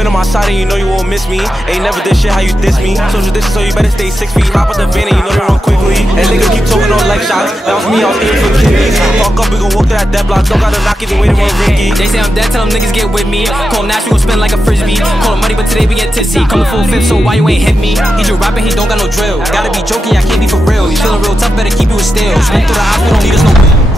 been on my side and you know you won't miss me. Ain't never this shit how you diss me. Social distance, so you better stay six feet. Hop out the van and you know you run quickly. And niggas keep talking on leg shots. That was me, I was aiming for kidneys. Fuck up, we gon' walk to that dead block. Don't gotta knock even waiting on Ricky. They say I'm dead, tell them niggas get with me. Call them Nash, we gon' spin like a frisbee. Call them money, but today we get tipsy. Coming full fifth, so why you ain't hit me? He just rapping, he don't got no drill. Gotta be joking, I can't be for real. You feeling real tough, better keep you a still. Spin through the hospital, don't need us no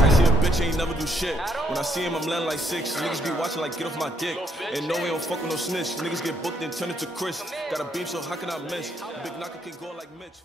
I see a bitch ain't never do shit. I see him, I'm letting like six. Niggas be watching like get off my dick. And no, we don't fuck with no snitch. Niggas get booked and turn into Chris. Got a beam, so how can I miss? Big knocker can go like Mitch.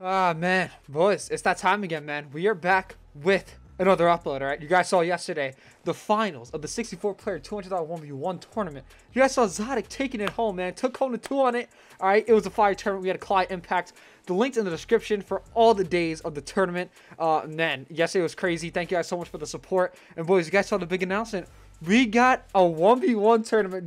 Ah, man. Boys, it's that time again, man. We are back with another upload, alright? You guys saw yesterday the finals of the 64 player $200 1v1 tournament. You guys saw Zodic taking it home, man. Took home the two on it. Alright, it was a fire tournament. We had a Clyi Empact. The link's in the description for all the days of the tournament. Uh, man, yesterday was crazy. Thank you guys so much for the support. And boys, you guys saw the big announcement. We got a 1v1 tournament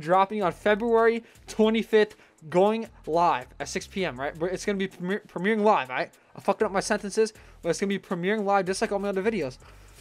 dropping on February 25th going live at 6 p.m. Right? It's gonna be premier- premiering live. Right? I fucked up my sentences, but it's gonna be premiering live just like all my other videos.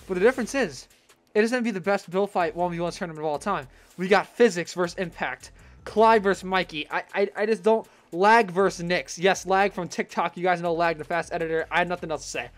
But the difference is, it is gonna be the best build fight 1v1 tournament of all time. We got physics versus Empact, Clyi versus Mikey. I I, I just don't lag versus Nix. Yes, lag from TikTok. You guys know lag, the fast editor. I had nothing else to say.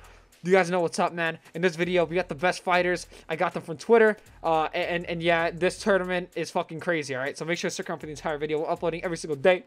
You guys know what's up, man. In this video, we got the best fighters. I got them from Twitter. Uh, and, and yeah, this tournament is fucking crazy, all right? So make sure to stick around for the entire video. We're uploading every single day.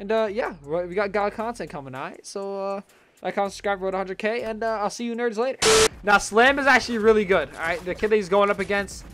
And uh, yeah, we got God content coming, all right? So uh, like, comment, subscribe, road 100k, and uh, I'll see you nerds later. Now, Slam is actually really good, all right? The kid that he's going up against,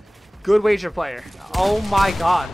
good wager player. Oh my god.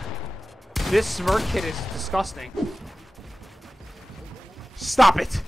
This Smirk kid is disgusting. Stop it.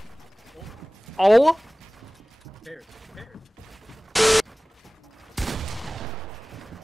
Oh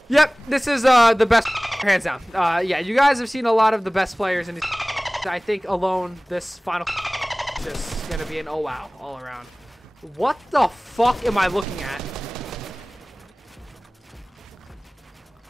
Yep, this is uh, the best, hands down. Uh, yeah, you guys have seen a lot of the best players in. I think alone, this final just gonna be an oh wow all around. What the fuck am I looking at?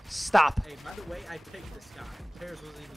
Stop. Hey, by the way, I picked this guy.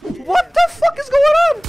Even. What the fuck is going on?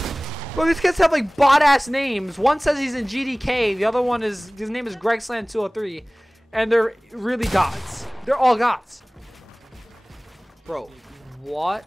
Bro, these kids have like bot ass names. One says he's in GDK, the other one is his name is Greg Slant 203, and they're really gods. They're all gods. Bro, what?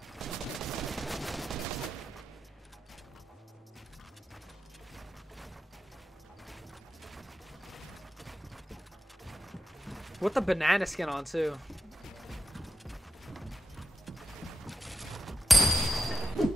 With the banana skin on too.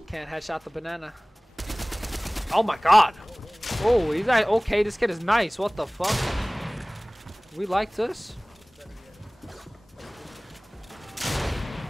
Can't headshot the banana. Oh my god. Oh, he's like, okay, this kid is nice. What the fuck? We like this?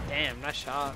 Damn, nice shot.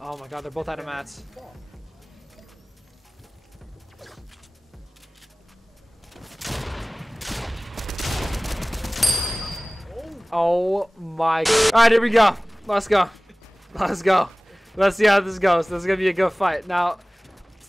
Oh my god, they're both out of mats. Oh my. Alright, here we go. Let's go. Let's go. Let's see how this goes. This is going to be a good fight. Now,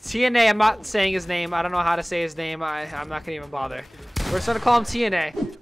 TNA, I'm not saying his name. I don't know how to say his name. I, I'm not going to even bother. We're just going to call him TNA.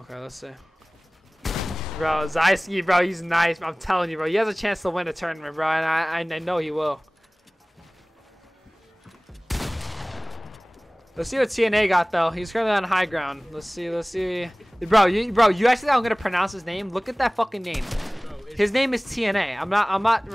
Okay, let's see. Bro, Zysky, bro, he's nice. I'm telling you, bro. He has a chance to win a tournament, bro, and I, I, I know he will. Let's see what TNA got, though. He's currently on high ground. Let's see, let's see. Bro, you, bro, you actually I'm gonna pronounce his name. Look at that fucking name. His name is TNA. I'm not, I'm not,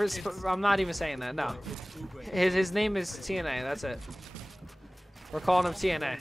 I'm not even saying that. No. His, his name is TNA. That's it. We're calling him TNA.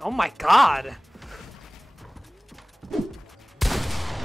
Oh my god.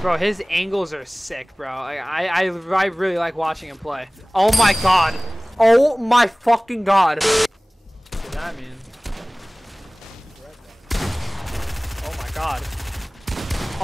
Bro, his angles are sick, bro. I, I, I really like watching him play. Oh my god. Oh my fucking god. What does that mean? Oh my god.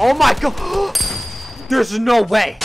Oh my god. There's no way.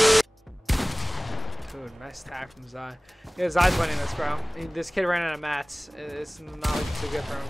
Dude, nice tag from Zai. Yeah, Zai's winning this, bro. This kid ran out of mats. It's not looking too good for him.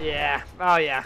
Yeah. Oh, yeah.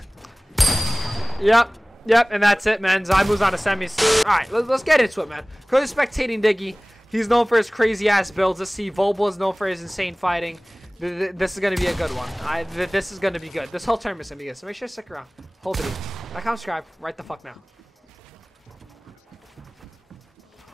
Yep. Yep, and that's it, man. Zai moves on to semis. Alright, let's, get into it, man. Currently spectating Diggy. He's known for his crazy-ass builds. Let's see. Vobol is known for his insane fighting. Th- th- This is going to be a good one. I, this is going to be good. This whole tournament's going to be good. So make sure to stick around. Hold it. Like, subscribe. Right the fuck now.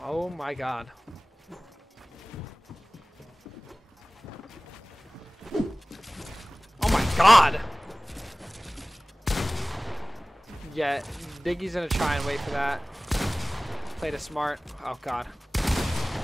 Oh my god. Oh my god. Yeah, Diggy's gonna try and wait for that. Played it smart. Oh god.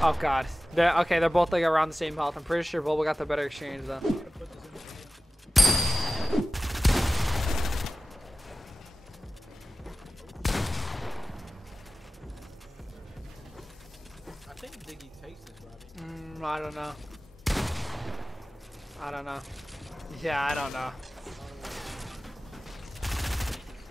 Oh god. They're, okay, they're both like around the same health. I'm pretty sure Vobol got the better exchange though. I don't know. I don't know. Yeah, I don't know.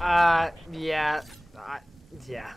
Uh, yeah. Uh, yeah.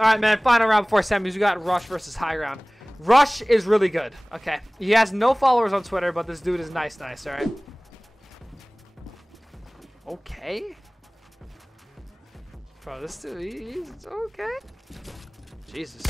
Alright, man. Final round before semis. We got Rush versus High Ground. Rush is really good. Okay. He has no followers on Twitter, but this dude is nice, nice. Alright. Okay. Bro, this dude, he- he's okay. Jesus.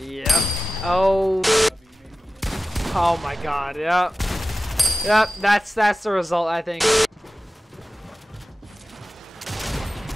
Yep. Oh. Oh my god, yep. Yep, that's that's the result, I think.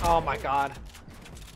Oh my god.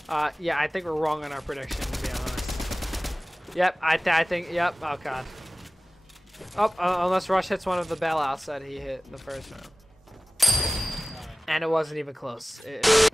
Uh, yeah, I think we're wrong on our prediction, to be honest. Yep, I, th I think, yep, oh god. Oh, uh, unless Rush hits one of the bailouts that he hit in the first round. And it wasn't even close. It- it-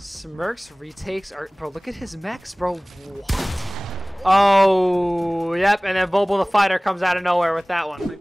Smirks retakes are, bro, look at his mechs, bro. What? Oh, yep, and then Vobol the fighter comes out of nowhere with that one.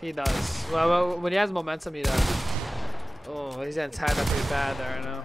He does. Well, when he has momentum, he does. Oh, he's getting tied up pretty bad there, I know.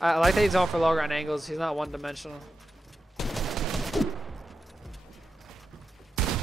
I, like that he's on for low ground angles. He's not one-dimensional.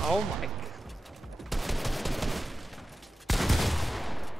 Oh my. g-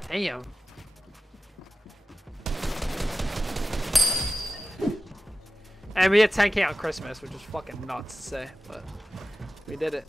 Damn. And we had 10k on Christmas, which is fucking nuts to say, but we did it.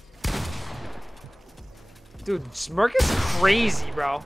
Dude, Smirk is crazy, bro.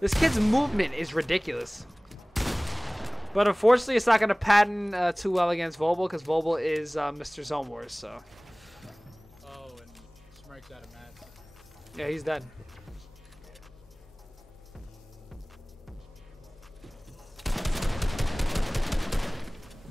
This kid's movement is ridiculous. But unfortunately, it's not going to pattern uh, too well against Vobol because Vobol is uh, Mr. Zone Wars, so. Oh, and Smirk's out of mats. Yeah, he's dead.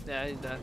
Yeah, he's dead.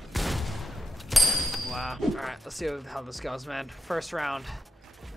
Wow. All right, let's see how this goes, man. First round.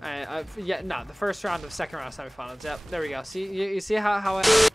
Right, uh, yeah, no, the first round of second round semifinals. Yep, there we go. See, you, you see how how kid.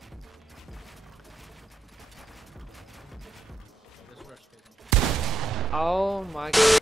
Oh my god.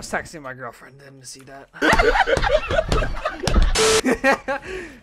Was texting my girlfriend. Didn't see that.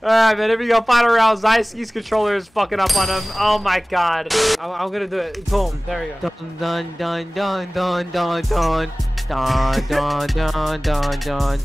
All right, man. Here we go. Final round. Zysky's controller is fucking up on him. Oh my god. I'm, I'm gonna do it. Boom. There we go. Dun dun dun dun dun dun dun dun dun dun dun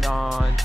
dun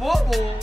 Oh, bubble.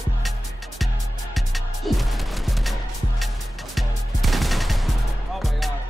Oh my god.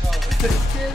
Bro, this kid,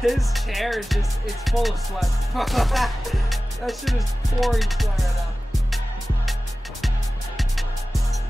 his chair is just, it's full of sweat. that shit is pouring sweat right now.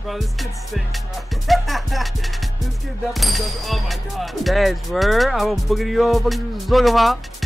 Bro, this kid stinks, bro. this kid definitely does. Oh my god. That's where I'm boogity you up, talking about.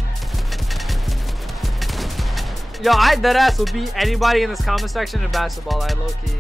Yo, I that ass will beat anybody in this comment section in basketball. I low key.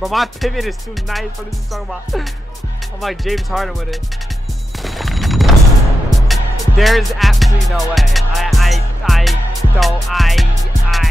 But my pivot is too nice. What is he talking about? I'm like James Harden with it. There is absolutely no way. I I I don't I I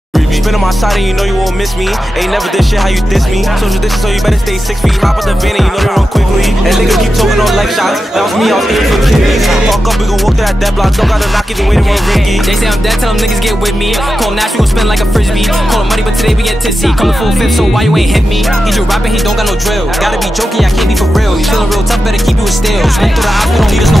Spin on my side and you know you won't miss me. Ain't never this shit how you diss me. Social distance, so you better stay six feet. Hop out the van and you know they run quickly. And niggas keep talking on leg shots. Bounce me off here for kidneys. Fuck up, we go walk that block. Don't gotta knock even waiting for Ricky. They say I'm dead, tell them niggas get with me. Call him Nash, we gon' spin like a frisbee. Call him money, but today we get tipsy. Coming full fifth, so why you ain't hit me? He just rapping, he don't got no drill. Gotta be joking, I can't be for real. You feeling real tough, better keep you a still. Spin through the eyes, we don't need us no.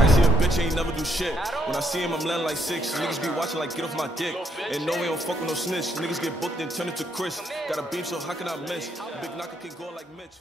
I see a bitch ain't never do shit. When I see him, I'm letting like six. Niggas be watching like get off my dick. And no, we don't fuck with no snitch. Niggas get booked and turn into Chris. Got a beam, so how can I miss? Big knocker can go like Mitch.